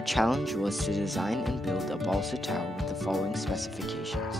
challenge was to design and build a balsa tower with the following specifications.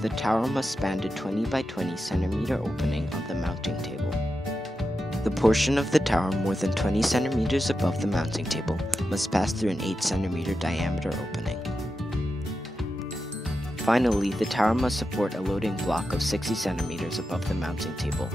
The tower must span a 20 by 20 centimeter opening on the mounting table. The portion of the tower more than 20 centimeters above the mounting table must pass through an 8 centimeter diameter opening. Finally, the tower must support a loading block of 60 centimeters above the mounting table.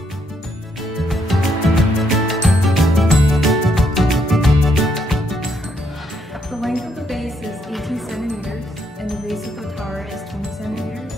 Base is 18 centimeters and the base of the tower is 20 centimeters.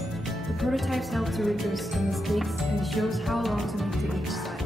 The prototypes help to reduce the mistakes and shows how long to make to each side.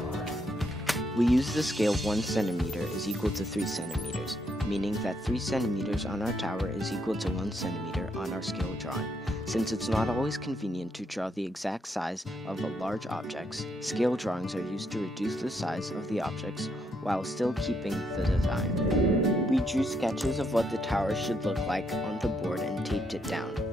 We use the scale 1 centimeter is equal to 3 centimeters, meaning that 3 centimeters on our tower is equal to 1 centimeter on our scale drawing. Since it's not always convenient to draw the exact size of large objects, scale drawings are used to reduce the size of the objects while still keeping the design. We drew sketches of what the tower should look like on the board and taped it down.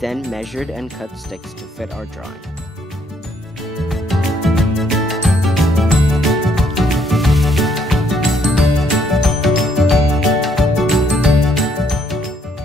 Then measured and cut sticks to fit our drawing.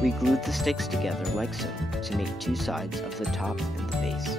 We glued the sticks together like so to make two sides of the top and the base.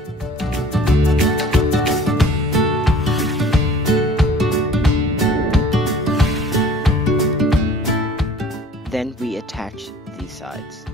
Then we attach these sides.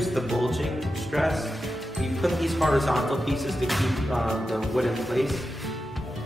Reduce the bulging stress, we put these horizontal pieces to keep um, the wood in place.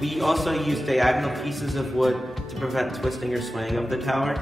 We also use diagonal pieces of wood to prevent twisting or swaying of the tower.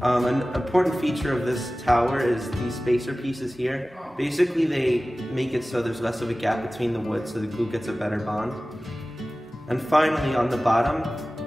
Um, an important feature of this tower is these spacer pieces here. Basically, they make it so there's less of a gap between the wood so the glue gets a better bond. And finally, on the bottom,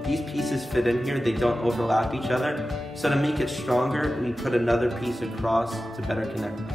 these pieces fit in here, they don't overlap each other. So to make it stronger, we put another piece across to better connect them.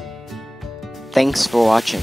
Thanks for watching.